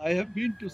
I have been to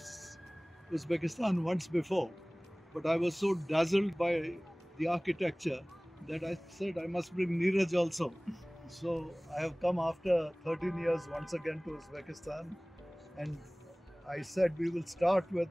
Uzbekistan once before, but I was so dazzled by the architecture that I said I must bring Neeraj also. So I have come after 13 years once again to Uzbekistan, and I said we will start with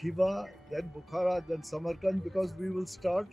Khiva, then Bukhara, then Samarkand because we will start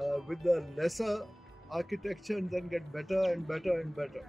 uh, with the lesser architecture and then get better and better and better.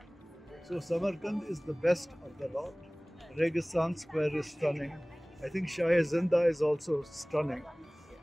So Samarkand is the best of the lot. Registan Square is stunning. I think Shah Zinda is also stunning.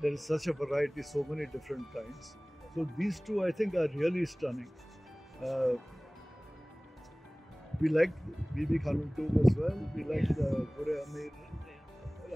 There is such a variety, so many different kinds. So these two, I think, are really stunning. Uh, we like Bibi Khanum Tomb as well. We like the Gur-e-Amir.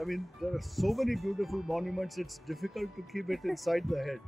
I mean, there are so many beautiful monuments. It's difficult to keep it inside the head.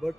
But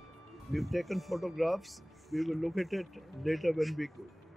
we've taken photographs. We will look at it later when we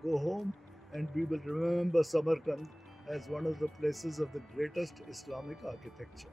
go home, and we will remember Samarkand as one of the places of the greatest Islamic architecture.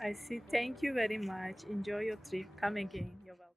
I see. Thank you very much. Enjoy your trip. Come again. You're welcome.